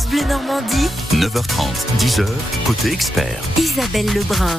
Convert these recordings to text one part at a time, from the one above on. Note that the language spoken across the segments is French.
France Bleu Normandie. 9h30, 10h, côté expert. Isabelle Lebrun.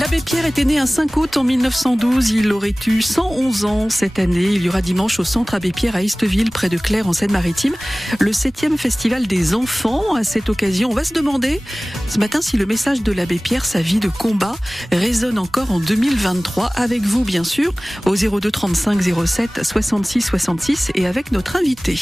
L'abbé Pierre était né un 5 août en 1912. Il aurait eu 111 ans cette année. Il y aura dimanche au centre Abbé Pierre à Esteville, près de Claire, en Seine-Maritime, le 7e festival des enfants. À cette occasion, on va se demander ce matin si le message de l'abbé Pierre, sa vie de combat, résonne encore en 2023. Avec vous, bien sûr, au 02 35 07 66 66 et avec notre invité.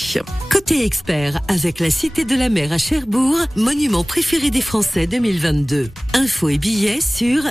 Côté expert, avec la Cité de la Mer à Cherbourg, monument préféré des Français 2022. Infos et billets sur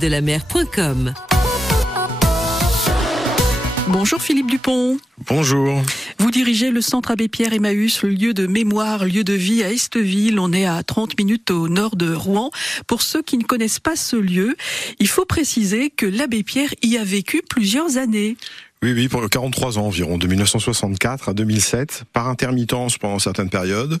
Bonjour Philippe Dupont. Bonjour. Vous dirigez le centre Abbé Pierre Emmaüs, le lieu de mémoire, lieu de vie à Esteville. On est à 30 minutes au nord de Rouen. Pour ceux qui ne connaissent pas ce lieu, il faut préciser que l'abbé Pierre y a vécu plusieurs années. Oui, oui, pour 43 ans environ, de 1964 à 2007, par intermittence pendant certaines périodes,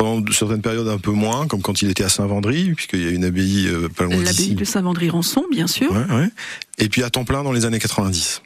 pendant certaines périodes un peu moins, comme quand il était à Saint-Vendry, puisqu'il y a une abbaye euh, pas loin L'abbaye de Saint-Vendry-Rançon, bien sûr. Ouais, ouais. Et puis à temps plein dans les années 90.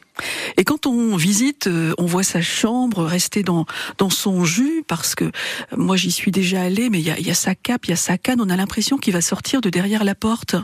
Et quand on visite, euh, on voit sa chambre rester dans dans son jus parce que euh, moi j'y suis déjà allé, mais il y a, y a sa cape, il y a sa canne, on a l'impression qu'il va sortir de derrière la porte.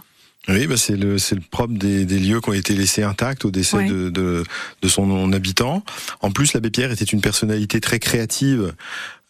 Oui, bah c'est le c'est le propre des, des, lieux qui ont été laissés intacts au décès Ouais. de, de de son habitant. En plus, l'abbé Pierre était une personnalité très créative.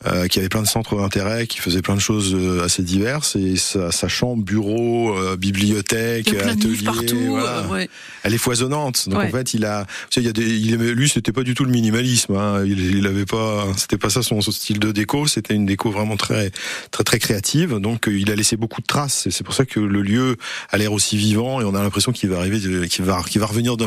Euh, qui avait plein de centres d'intérêt, qui faisait plein de choses euh, assez diverses, et sa, sa chambre, bureau, euh, bibliothèque, atelier, partout. voilà. euh, ouais. elle est foisonnante. Donc Ouais. en fait, il a, il y a des, il aimait, lui, c'était pas du tout le minimalisme. Hein. Il, il avait pas, c'était pas ça son, son style de déco. C'était une déco vraiment très, très, très créative. Donc il a laissé beaucoup de traces. Et c'est pour ça que le lieu a l'air aussi vivant et on a l'impression qu'il va arriver, qu'il va, qu'il va revenir d'un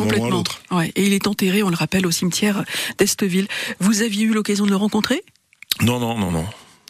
moment à l'autre. Ouais. Et il est enterré, on le rappelle, au cimetière d'Esteville. Vous aviez eu l'occasion de le rencontrer? Non, non, non, non.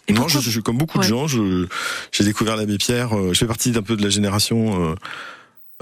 Et non, je, je- comme beaucoup Ouais. de gens, je, j'ai découvert l'abbé Pierre. euh, je fais partie d'un peu de la génération. euh,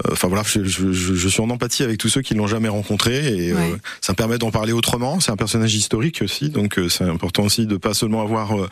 euh, Enfin voilà, je, je, je- suis en empathie avec tous ceux qui l'ont jamais rencontré et euh, ça me permet d'en parler autrement. C'est un personnage historique aussi, donc euh, c'est important aussi de pas seulement avoir euh,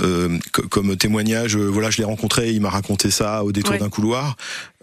euh, co- comme témoignage. euh, voilà, je l'ai rencontré, il m'a raconté ça au détour Ouais. d'un couloir.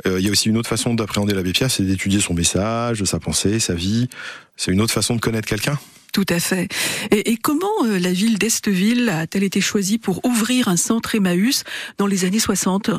Euh, Il y a aussi une autre façon d'appréhender l'abbé Pierre, c'est d'étudier son message, sa pensée, sa vie. C'est une autre façon de connaître quelqu'un. Tout à fait. Et, comment euh, la ville d'Esteville a-t-elle été choisie pour ouvrir un centre Emmaüs dans les années 60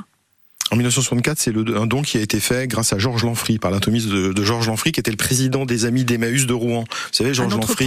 En 1964, c'est un don qui a été fait grâce à Georges Lanfry, par l'intomisme de, de Georges Lanfry, qui était le président des Amis d'Emmaüs de Rouen. Vous savez, Georges Lanfry.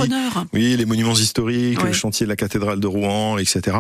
Oui, les monuments historiques, le chantier de la cathédrale de Rouen, etc.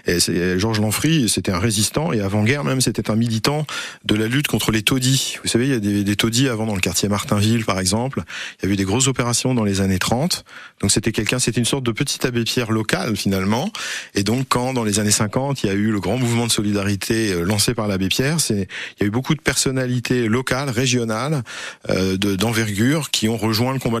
Et Georges Lanfry, c'était un résistant et avant-guerre même, c'était un militant de la lutte contre les taudis. Vous savez, il y a des, des taudis avant dans le quartier Martinville, par exemple. Il y avait des grosses opérations dans les années 30. Donc c'était quelqu'un, c'était une sorte de petit abbé Pierre local finalement. Et donc quand dans les années 50, il y a eu le grand mouvement de solidarité euh, lancé par l'abbé Pierre, c'est il y a eu beaucoup de personnalités locales, régionales, euh, de- d'envergure qui ont rejoint le combat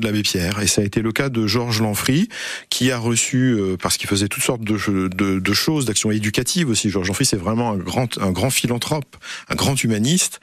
de l'abbé Pierre. Et ça a été le cas de Georges Lanfry, qui a reçu, euh, parce qu'il faisait toutes sortes de, de, de choses, d'actions éducatives aussi. Georges Lanfry, c'est vraiment un grand, un grand philanthrope, un grand humaniste.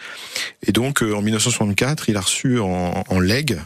Et donc, euh, en 1964, il a reçu en, en legs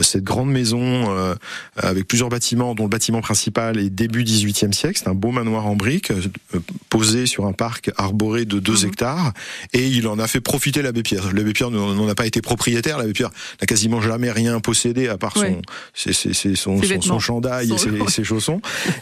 cette grande maison euh, avec plusieurs bâtiments, dont le bâtiment principal est début 18e siècle. C'est un beau manoir en briques euh, posé sur un parc arboré de 2 Mhm. hectares. Et il en a fait profiter l'abbé Pierre. L'abbé Pierre n'en a pas été propriétaire. L'abbé Pierre n'a quasiment jamais rien possédé à part son, Ouais. ses- ses- ses- son, Ses chandail et ses, chaussons.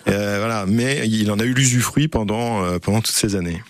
Euh, voilà. Mais il en a eu l'usufruit pendant, euh, pendant toutes ces années.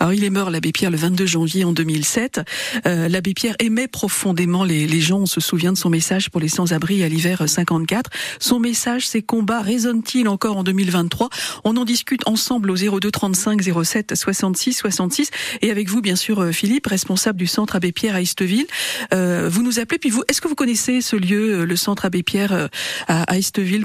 Alors il est mort l'abbé Pierre le 22 janvier en 2007. Euh, l'abbé Pierre aimait profondément les, les gens. On se souvient de son message pour les sans-abri à l'hiver 54. Son message, ses combats résonnent-ils encore en 2023 On en discute ensemble au 02 35 07 66 66 et avec vous bien sûr euh, Philippe, responsable du centre Abbé Pierre à Esteville. Euh, vous nous appelez puis vous est-ce que vous connaissez ce lieu, euh, le centre Abbé Pierre à, Esteville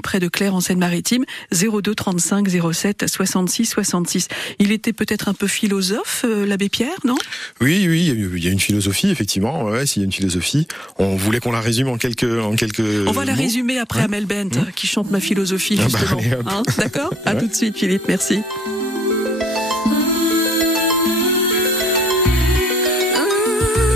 près de Claire en Seine-Maritime? 02 35 07 66 66. Il était peut-être un peu philosophe l'abbé Pierre, non? Oui, oui, il y a eu- il y a une philosophie effectivement. Ouais, s'il y a une philosophie, on voulait qu'on la résume en quelques, en quelques. On va la résumer après Ouais. Amel Bent qui chante ma philosophie Ah bah, justement. Hein, D'accord À Ouais. tout de suite Philippe, merci.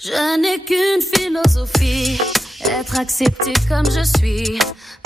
Je n'ai qu'une philosophie, être accepté comme je suis,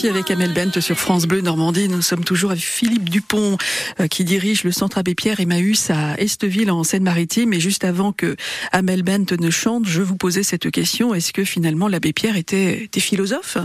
Philosophie avec Amel Bent sur France Bleu Normandie. Nous sommes toujours avec Philippe Dupont euh, qui dirige le centre Abbé Pierre Emmaüs à Esteville en Seine-Maritime. Et juste avant que Amel Bent ne chante, je vous posais cette question. Est-ce que finalement l'abbé Pierre était, était philosophe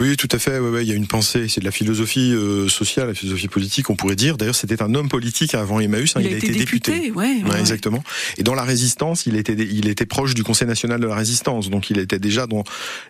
Oui, tout à fait. Ouais, ouais, il y a une pensée. C'est de la philosophie euh, sociale, la philosophie politique, on pourrait dire. D'ailleurs, c'était un homme politique avant Emmaüs. hein, Il a été député, ouais, ouais, ouais. exactement. Et dans la résistance, il était, il était proche du Conseil national de la résistance. Donc, il était déjà dans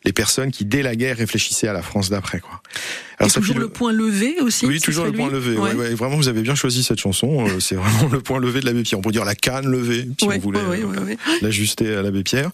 les personnes qui, dès la guerre, réfléchissaient à la France d'après. Quoi. Et sa toujours le point levé aussi Oui, toujours le point levé. Ouais. Ouais. ouais, vraiment, vous avez bien choisi cette chanson. Euh, c'est vraiment le point levé de l'abbé Pierre. On pourrait dire la canne levée, si Ouais, on voulait euh, l'ajuster à l'abbé Pierre.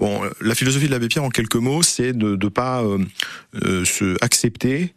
Bon, euh, la philosophie de l'abbé Pierre, en quelques mots, c'est de ne pas euh, se accepter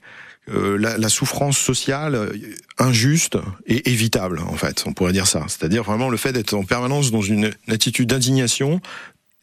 euh, la, la souffrance sociale injuste et évitable, en fait. On pourrait dire ça. C'est-à-dire vraiment le fait d'être en permanence dans une, une attitude d'indignation,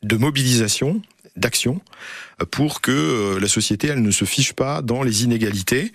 de mobilisation, d'action, pour que euh, la société, elle ne se fiche pas dans les inégalités,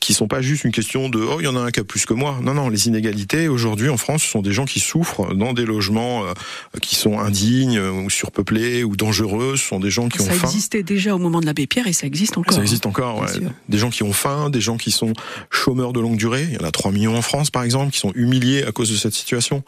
qui sont pas juste une question de oh il y en a un qui a plus que moi. Non non, les inégalités aujourd'hui en France, ce sont des gens qui souffrent dans des logements euh, qui sont indignes ou surpeuplés ou dangereux. Ce sont des gens qui Ça ont faim. existait déjà au moment de l'abbé Pierre et ça existe encore. Ça existe encore, ouais. Des gens qui ont faim, des gens qui sont chômeurs de longue durée. Il y en a 3 millions en France, par exemple, qui sont humiliés à cause de cette situation.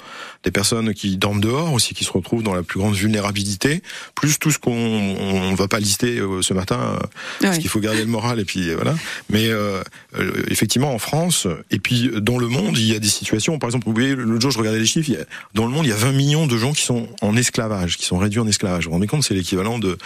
Des personnes qui dorment dehors aussi, qui se retrouvent dans la plus grande vulnérabilité. Plus tout ce qu'on on va pas lister euh, ce matin, euh, parce qu'il faut garder le moral et puis euh, voilà. Mais euh, effectivement, en France et puis dans le monde, il y a des situations. Par exemple, vous voyez, l'autre jour, je regardais les chiffres. a- dans le monde, il y a 20 millions de gens qui sont en esclavage, qui sont réduits en esclavage. Vous vous rendez compte, c'est l'équivalent de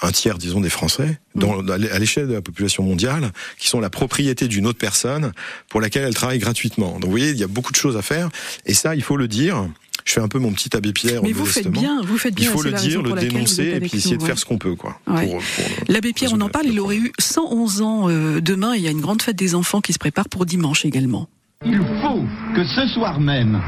un tiers, disons, des Français dans, à l'échelle de la population mondiale, qui sont la propriété d'une autre personne pour laquelle elle travaille gratuitement. Donc, vous voyez, il y a beaucoup de choses à faire, et ça, il faut le dire. Je fais un peu mon petit abbé Pierre. Mais vous faites bien, vous faites bien. Il faut le dire, le dénoncer, et puis essayer nous, de ouais. faire ce qu'on peut, quoi. Ouais. pour- pour le- L'abbé Pierre, on en parle, il aurait eu 111 ans euh, demain. Il y a une grande fête des enfants qui se prépare pour dimanche également. Il faut que ce soir même,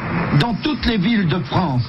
dans toutes les villes de France,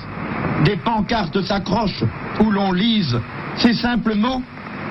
des pancartes s'accrochent où l'on lise ces simples mots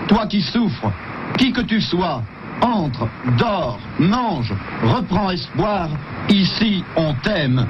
Toi qui souffres, qui que tu sois, entre, dors, mange, reprends espoir, Ici, on t'aime.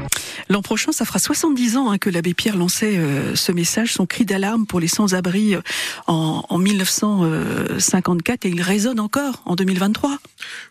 L'an prochain, ça fera 70 ans hein, que l'abbé Pierre lançait euh, ce message, son cri d'alarme pour les sans-abri euh, en, en 1954 et il résonne encore en 2023.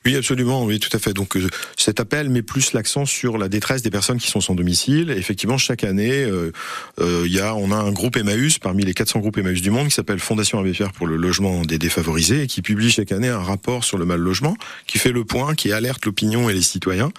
Oui, absolument, oui, tout à fait. Donc euh, cet appel met plus l'accent sur la détresse des personnes qui sont sans domicile. Et effectivement, chaque année, euh, euh, il y a, on a un groupe Emmaüs parmi les 400 groupes Emmaüs du monde qui s'appelle Fondation Abbé Pierre pour le logement des défavorisés et qui publie chaque année un rapport sur le mal logement, qui fait le point, qui alerte l'opinion et les citoyens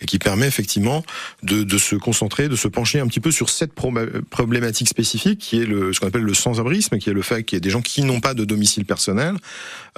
et qui permet effectivement de, se concentrer, de se pencher un petit peu sur cette problématique spécifique qui est ce qu'on appelle le sans-abrisme, qui est le fait qu'il y ait des gens qui n'ont pas de domicile personnel,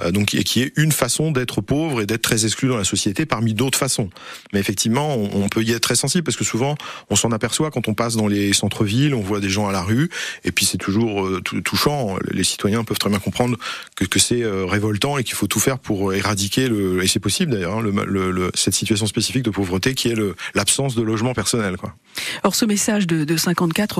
euh, donc et qui est une façon d'être pauvre et d'être très exclu dans la société parmi d'autres façons. Mais effectivement, on, peut y être très sensible parce que souvent, on s'en aperçoit quand on passe dans les centres-villes, on voit des gens à la rue, et puis c'est toujours euh, touchant. Les citoyens peuvent très bien comprendre que, que c'est euh, révoltant et qu'il faut tout faire pour éradiquer le, et c'est possible d'ailleurs, hein, le, le, cette situation spécifique de pauvreté qui est l'absence de logement personnel. Quoi. Or, ce message de, de 54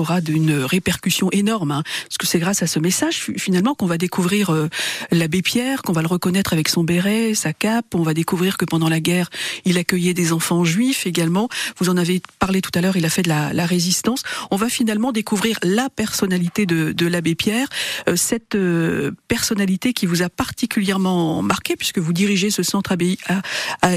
aura une répercussion énorme, hein, parce que c'est grâce à ce message finalement qu'on va découvrir euh, l'abbé Pierre, qu'on va le reconnaître avec son béret, sa cape. On va découvrir que pendant la guerre, il accueillait des enfants juifs également. Vous en avez parlé tout à l'heure. Il a fait de la, la, résistance. On va finalement découvrir la personnalité de, de l'abbé Pierre, euh, cette euh, personnalité qui vous a particulièrement marqué puisque vous dirigez ce centre abbé, à, à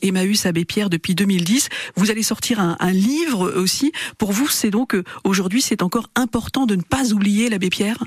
Emmaüs Abbé Pierre depuis 2010. Vous allez sortir un, un livre aussi pour vous, c'est donc euh, aujourd'hui, c'est encore important de ne pas oublier l'abbé Pierre.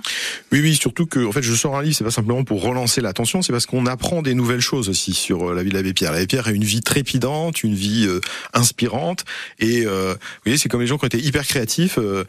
Oui, oui, surtout que en fait, je sors un livre, c'est pas simplement pour relancer l'attention, c'est parce qu'on apprend des nouvelles choses aussi sur euh, la vie de l'abbé Pierre. L'abbé Pierre a une vie trépidante, une vie euh, inspirante, et euh, vous voyez, c'est comme les gens qui ont été hyper créatifs. Euh,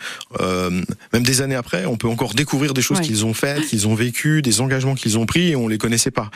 même des années après, on peut encore découvrir des choses ouais. qu'ils ont faites, qu'ils ont vécues, des engagements qu'ils ont pris, et on les connaissait pas.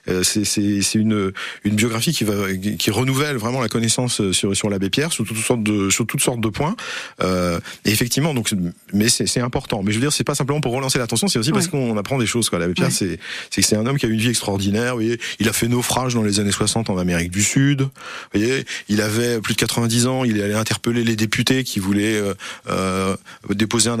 c'est une une biographie qui va qui renouvelle vraiment la connaissance sur sur l'abbé Pierre sur toutes sortes de sur toutes sortes de points. Euh, et effectivement, donc, mais c'est important. Mais je veux dire, c'est pas simplement pour relancer l'attention, c'est aussi parce qu'on apprend des choses. Quoi. L'abbé Pierre, ouais. c'est c'est un homme qui a une vie extraordinaire. Vous voyez, il a fait naufrage dans les années 60 en Amérique du Sud. Vous voyez, il avait plus de 90 ans. Il est allé interpeller les députés qui voulaient euh, euh, déposer un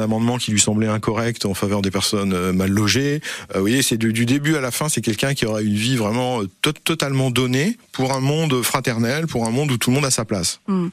amendement qui lui semblait incorrect en faveur des personnes euh, mal logées. Euh, vous voyez, c'est du, du, début à la fin, c'est quelqu'un qui aura une vie vraiment to totalement donnée pour un monde fraternel, pour un monde où tout le monde a sa place. Mmh.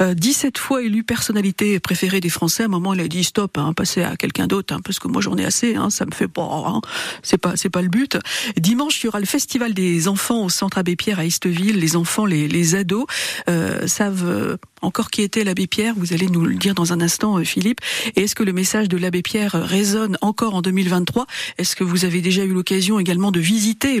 17 fois élu personnalité préférée des Français. À un moment, il a dit stop, hein, passez à quelqu'un d'autre, hein, parce que moi j'en ai assez. Hein, ça me fait pas. Hein, c'est pas, c'est pas le but. Dimanche, il y aura le festival des enfants au Centre Abbé Pierre à Esteville. Les enfants, les, les ados euh, savent euh, encore qui était l'abbé Pierre. Vous allez nous le dire dans un instant, euh, Philippe. Et est-ce que le message de l'abbé Pierre résonne encore en 2023 Est-ce que vous avez déjà eu l'occasion également de visiter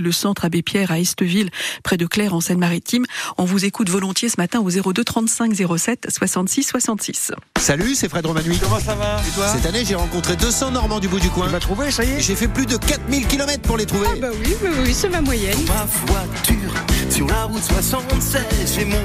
le Centre Abbé Pierre à Esteville, près de Claire en Seine-Maritime? On vous écoute volontiers ce matin au 02 35 07 66 66. Salut, c'est Fred Romanui. Comment ça va? Et toi? Cette année, j'ai rencontré 200 Normands du bout du coin. Tu m'as trouvé, ça y est? J'ai fait plus de 4000 km pour les trouver. Ah bah oui, oui, oui, c'est ma moyenne. Ma voiture, sur la route 76, j'ai mon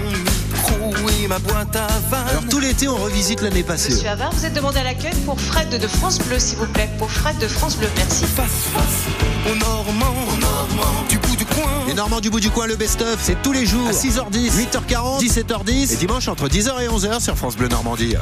micro et ma boîte à vannes. Alors tout l'été, on revisite l'année passée. Monsieur Havard, vous êtes demandé à l'accueil pour Fred de France Bleu, s'il vous plaît. Pour Fred de France Bleu, merci. Face, face, aux Normands, aux Normands, du bout du coin. Les Normands du bout du coin, le best-of, c'est tous les jours à 6h10, 8h40, 17h10 et dimanche entre 10h et 11h sur France Bleu Normandie.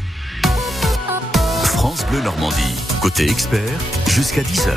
France Bleu Normandie. Côté expert, jusqu'à 10h.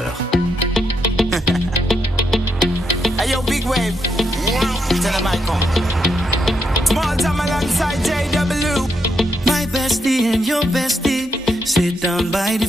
hey yo, big wave.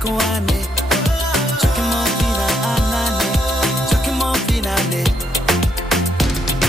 kuane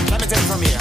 Let me take from here.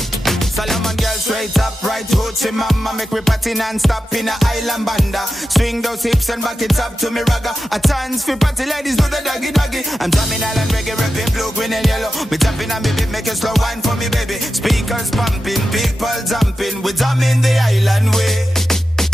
Solomon girl straight up, right hoochie mama Make me party non-stop in a island banda. Swing those hips and back it up to me ragga. A chance for party ladies do the doggy doggy. I'm drumming island reggae, rapping blue, green and yellow. Me tapping on me beat, making slow wine for me baby. Speakers pumping, people jumping. We drumming the island way.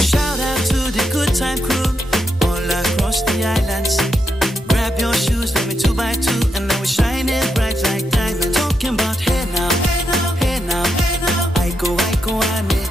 Shout out to the good time crew all across the island. Grab your shoes, let me two by two, and now we're shining bright like diamonds. Talking about hey now, hey now, hey now, hey now. I go, I go, ane.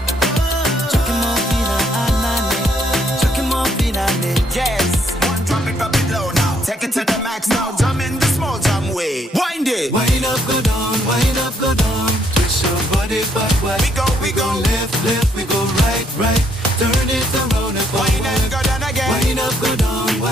Talking more fina, anane. Talking more fina. Yes, one drop it, drop it low now. Take it to the max now. Jump in the small jam way. Wind it. Wind up, go down, wind up, go down. Twist your body backward. We go, we go. left, left, we go right, right.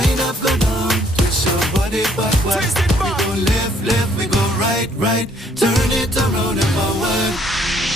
Wind up, go down. Twist your body backward. Twist it back. We go left, left, we go right, right. Turn it around and forward.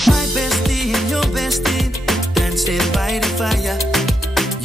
My bestie and your bestie dancing by the fire.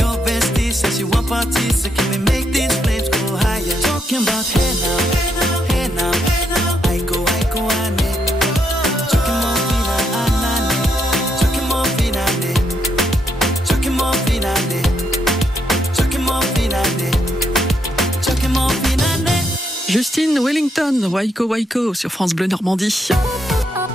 Your bestie says you want parties, so can we make these flames go higher? Talking about hey now, Justine Wellington, Waiko Waiko sur France Bleu Normandie.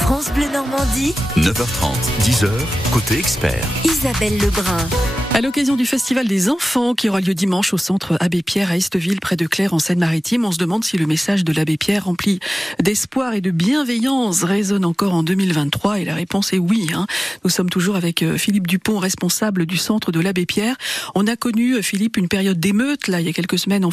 France Bleu Normandie, 9h30, 10h, côté expert. Isabelle Lebrun. À l'occasion du Festival des enfants qui aura lieu dimanche au centre Abbé Pierre à Esteville, près de Claire en Seine-Maritime, on se demande si le message de l'Abbé Pierre rempli d'espoir et de bienveillance résonne encore en 2023 et la réponse est oui. Hein. Nous sommes toujours avec euh, Philippe Dupont, responsable du centre de l'Abbé Pierre. On a connu, euh, Philippe, une période d'émeute là il y a quelques semaines en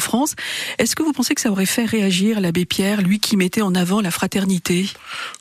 France. Est-ce que vous pensez que ça aurait fait réagir l'Abbé Pierre, lui qui mettait en avant la fraternité?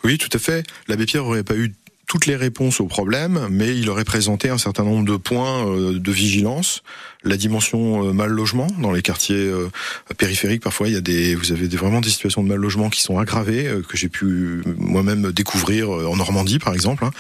Oui, tout à fait. L'abbé Pierre aurait pas eu toutes les réponses aux problèmes, mais il aurait présenté un certain nombre de points euh, de vigilance. La dimension euh, mal logement dans les quartiers euh, périphériques, parfois il y a des, vous avez vraiment des situations de mal logement qui sont aggravées euh, que j'ai pu moi-même découvrir en Normandie, par exemple. hein.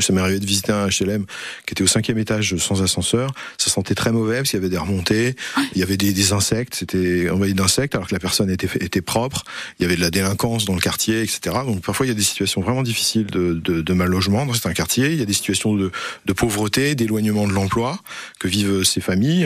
Ça, m'est arrivé de visiter un HLM qui était au cinquième étage sans ascenseur. Ça sentait très mauvais parce qu'il y avait des remontées, il y avait des, des insectes, c'était envahi d'insectes alors que la personne était, propre. Il y avait de la délinquance dans le quartier, etc. Donc parfois il y a des situations vraiment difficiles de, mal logement dans certains quartiers. Il y a des situations de pauvreté, d'éloignement de l'emploi que vivent ces familles.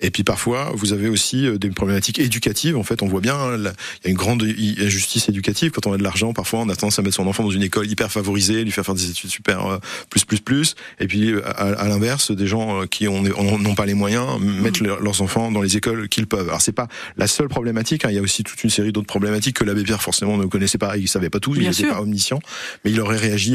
Et puis parfois, vous avez aussi euh, des problématiques éducatives. En fait, on voit bien, hein, la- il y a une grande injustice éducative. Quand on a de l'argent, parfois, on a tendance à mettre son enfant dans une école hyper favorisée, lui faire faire des études super euh, plus plus plus. Et puis euh, à, à l'inverse, des gens qui ont- ont- n'ont pas les moyens mettent leur- leurs enfants dans les écoles qu'ils peuvent. Alors c'est pas la seule problématique. hein. Il y a aussi toute une série d'autres problématiques que l'abbé Pierre forcément ne connaissait pas. Il savait pas tout. Bien il n'était pas omniscient. Mais il aurait réagi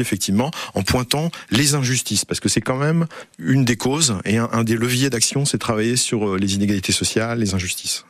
effectivement en pointant les injustices, parce que c'est quand même une des causes et un, un des leviers d'action, c'est travailler sur euh, les inégalités sociales, les injustices.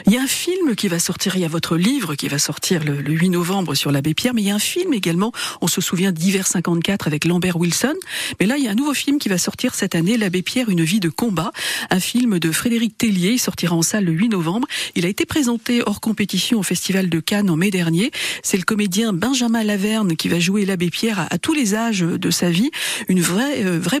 Il y a un film qui va sortir, il y a votre livre qui va sortir le, le 8 novembre sur l'abbé Pierre, mais il y a un film également, on se souvient d'Hiver 54 avec Lambert Wilson, mais là il y a un nouveau film qui va sortir cette année, l'abbé Pierre, une vie de combat, un film de Frédéric Tellier, il sortira en salle le 8 novembre, il a été présenté hors compétition au Festival de Cannes en mai dernier, c'est le comédien Benjamin Laverne qui va jouer l'abbé Pierre à, à tous les âges de sa vie, une vraie, euh, vraie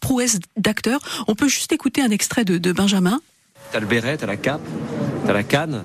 prouesse d'acteur, on peut juste écouter un extrait de, de Benjamin. T'as le béret, t'as la cape, t'as la canne.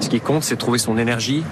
Ce qui compte, c'est trouver son énergie,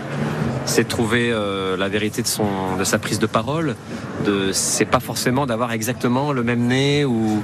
c'est trouver euh, la vérité de, son, de sa prise de parole. De, c'est pas forcément d'avoir exactement le même nez ou.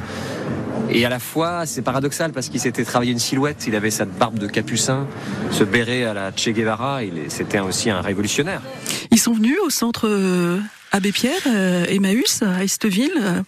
Et à la fois, c'est paradoxal parce qu'il s'était travaillé une silhouette. Il avait cette barbe de capucin, ce béret à la Che Guevara. C'était aussi un révolutionnaire. Ils sont venus au centre euh, Abbé Pierre, euh, Emmaüs, à Esteville.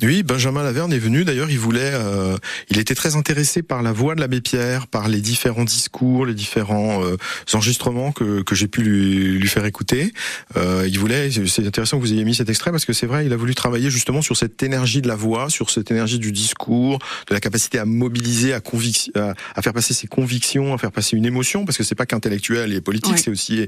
Oui, Benjamin Laverne est venu. D'ailleurs, il voulait, euh, il était très intéressé par la voix de l'abbé Pierre, par les différents discours, les différents euh, enregistrements que, que j'ai pu lui, lui faire écouter. Euh, il voulait, c'est intéressant que vous ayez mis cet extrait parce que c'est vrai, il a voulu travailler justement sur cette énergie de la voix, sur cette énergie du discours, de la capacité à mobiliser, à, convic- à, à faire passer ses convictions, à faire passer une émotion, parce que c'est pas qu'intellectuel et politique, Ouais. c'est aussi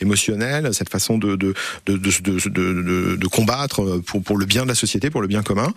émotionnel, cette façon de, de, de, de, de, de, de- de combattre pour, pour le bien de la société, pour le bien commun.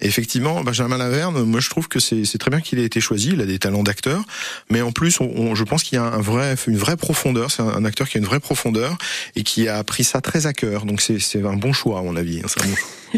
Effectivement, Benjamin Laverne, moi je trouve que c'est très bien qu'il ait été choisi. Il a des talents d'acteur, mais en plus, on, on- je pense qu'il y a un vrai, une vraie profondeur. C'est un, acteur qui a une vraie profondeur et qui a pris ça très à cœur. Donc c'est un bon choix à mon avis.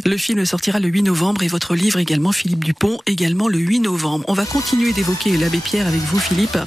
Le film sortira le 8 novembre et votre livre également, Philippe Dupont, également le 8 novembre. On va continuer d'évoquer l'abbé Pierre avec vous, Philippe.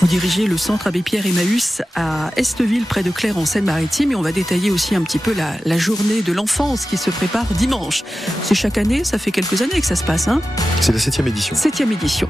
Vous dirigez le centre abbé Pierre Emmaüs à Esteville, près de Claire, en Seine-Maritime. Et on va détailler aussi un petit peu la, la journée de l'enfance qui se prépare dimanche. C'est chaque année, ça fait quelques années que ça se passe, hein? C'est la septième édition. Septième édition.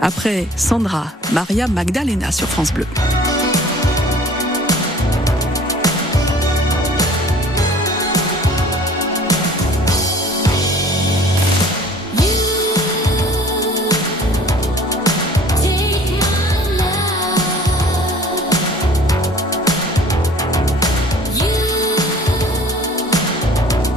Après Sandra, Maria Magdalena sur France Bleu.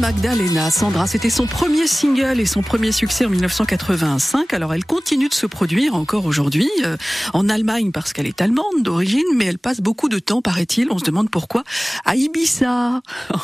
Magdalena. Sandra, c'était son premier single et son premier succès en 1985. Alors elle continue de se produire encore aujourd'hui euh, en Allemagne parce qu'elle est allemande d'origine, mais elle passe beaucoup de temps, paraît-il, on se demande pourquoi, à Ibiza,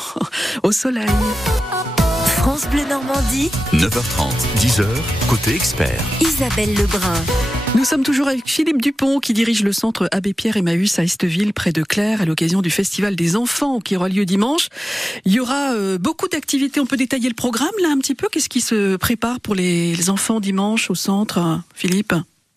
au soleil. France Bleu Normandie, 9h30, 10h, côté expert. Isabelle Lebrun. Nous sommes toujours avec Philippe Dupont qui dirige le centre Abbé Pierre Emmaüs à Esteville près de Claire à l'occasion du festival des enfants qui aura lieu dimanche. Il y aura euh, beaucoup d'activités. On peut détailler le programme là un petit peu? Qu'est-ce qui se prépare pour les, enfants dimanche au centre, Philippe?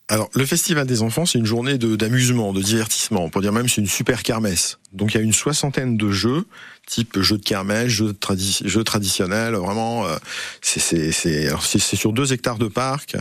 Alors, le Festival des enfants, c'est une journée d'amusement, de, divertissement. On peut dire même c'est une super kermesse. Donc, il y a une soixantaine de jeux, type jeux de kermesse, jeux, tradi- traditionnels. Vraiment, euh, c'est sur deux hectares de parc.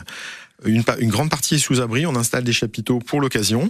Une, une grande partie est sous abri. On installe des chapiteaux pour l'occasion.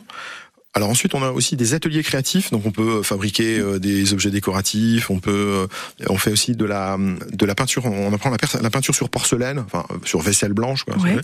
Alors ensuite, on a aussi des ateliers créatifs, donc on peut fabriquer euh, des objets décoratifs, on peut, euh, on fait aussi de la de la peinture, on apprend la, peinture sur porcelaine, enfin euh, sur vaisselle blanche, quoi. Ouais.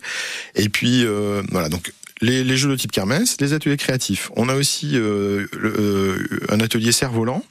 Et puis euh, voilà, donc les, les jeux de type kermesse, les ateliers créatifs. On a aussi euh, le- euh, un atelier cerf-volant.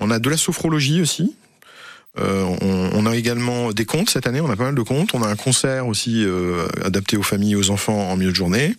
On a de la sophrologie aussi. Euh, on, a également des contes cette année, on a pas mal de contes. On a un concert aussi euh, adapté aux familles et aux enfants en milieu de journée.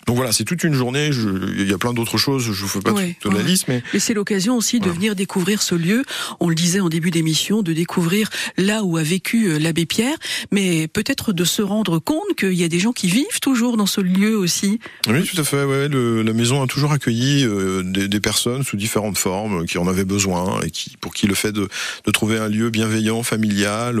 Donc voilà, c'est toute une journée. je- Il y a plein d'autres choses. Je vous fais pas Ouais, toute la ouais. liste, mais Et c'est l'occasion aussi de venir découvrir ce lieu. On le disait en début d'émission, de découvrir là où a vécu euh, l'abbé Pierre, mais peut-être de se rendre compte qu'il y a des gens qui vivent toujours dans ce lieu aussi. Oui, tout à fait. Ouais, le- la maison a toujours accueilli euh, des, des personnes sous différentes formes euh, qui en avaient besoin et qui, pour qui le fait de, de trouver un lieu bienveillant, familial,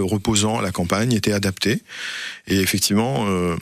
reposant à la campagne était adapté. Et effectivement, euh,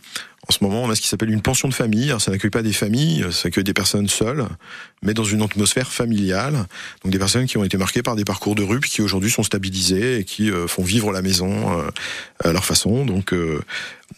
en ce moment, on a ce qui s'appelle une pension de famille. Alors, ça n'accueille pas des familles, ça accueille des personnes seules, mais dans une atmosphère familiale. Donc des personnes qui ont été marquées par des parcours de rue, qui aujourd'hui sont stabilisées et qui euh, font vivre la maison euh, à leur façon. Donc euh,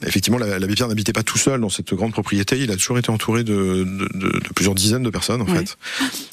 effectivement, la- l'abbé Pierre n'habitait pas tout seul dans cette grande propriété. Il a toujours été entouré de, de- de- de plusieurs dizaines de personnes en Oui. fait.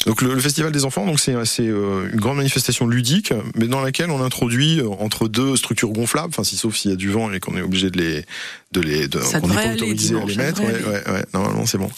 Donc le, le festival des enfants, donc c'est euh, une grande manifestation ludique, mais dans laquelle on introduit euh, entre deux structures gonflables, enfin si sauf s'il y a du vent et qu'on est obligé de les de les de, Ça qu'on n'est pas autorisé à les mettre. devrait Ouais, ouais, ouais, normalement c'est bon.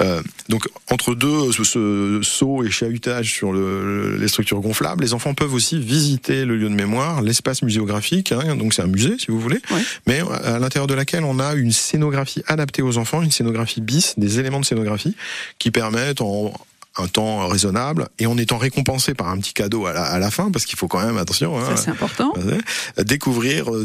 Euh, donc entre deux ce, ce saut et chahutage sur le, les structures gonflables, les enfants peuvent aussi visiter le lieu de mémoire, l'espace muséographique. Hein, donc c'est un musée si vous voulez, mais à l'intérieur de laquelle on a une scénographie adaptée aux enfants, une scénographie bis, des éléments de scénographie qui permettent en un temps raisonnable et en étant récompensé par un petit cadeau à la, à la fin parce qu'il faut quand même attention hein, c'est important. euh, découvrir euh,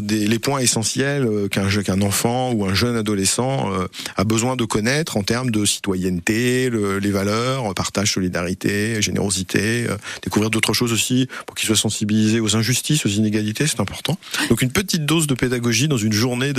des, les points essentiels euh, qu'un qu'un enfant ou un jeune adolescent a besoin de connaître en termes de citoyenneté, le- les valeurs, partage, solidarité, générosité, découvrir d'autres choses aussi pour qu'il soit sensibilisé aux injustices, aux inégalités, c'est important. Donc une petite dose de pédagogie dans une journée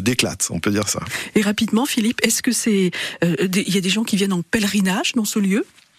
d'éclate, on peut dire ça. Et rapidement, Philippe, est-ce que c'est euh, il y a des gens qui viennent en pèlerinage dans ce lieu?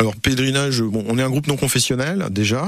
Alors pèlerinage, bon, on est un groupe non confessionnel déjà,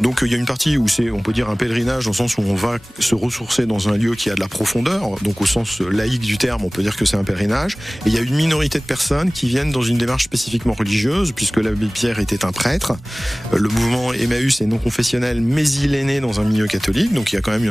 donc euh, il y a une partie où c'est, on peut dire un pèlerinage dans le sens où on va se ressourcer dans un lieu qui a de la profondeur, donc au sens euh, laïque du terme, on peut dire que c'est un pèlerinage. Et il y a une minorité de personnes qui viennent dans une démarche spécifiquement religieuse, puisque l'abbé Pierre était un prêtre. Euh, Le mouvement Emmaüs est non confessionnel, mais il est né dans un milieu catholique, donc il y a quand même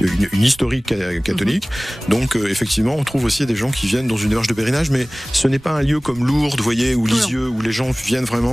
une, une- une historique ca- catholique. Donc euh, effectivement, on trouve aussi des gens qui viennent dans une démarche de pèlerinage, mais ce n'est pas un lieu comme Lourdes, vous voyez, ou Lisieux, où les gens viennent vraiment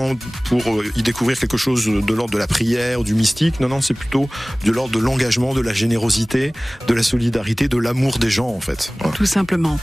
pour euh, y découvrir quelque chose de l'ordre de la prière, du mystique. Non, non, c'est plutôt de l'ordre de l'engagement, de la générosité, de la solidarité, de l'amour des gens, en fait. Voilà. Tout simplement.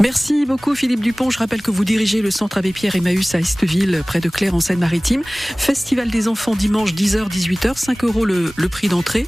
Merci beaucoup Philippe Dupont. Je rappelle que vous dirigez le centre Abbé Pierre Emmaüs à Esteville, près de Claire en Seine-Maritime. Festival des enfants dimanche 10h, 18h, 5 euros le, le prix d'entrée.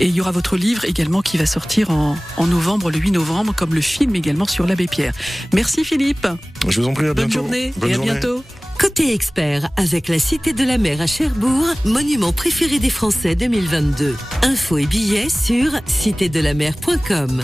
Et il y aura votre livre également qui va sortir en, en novembre, le 8 novembre, comme le film également sur l'Abbé Pierre. Merci Philippe. Je vous en prie, à Bonne bientôt. journée Bonne et à journée. bientôt. Côté expert, avec la Cité de la Mer à Cherbourg, monument préféré des Français 2022. Infos et billets sur citédelamer.com.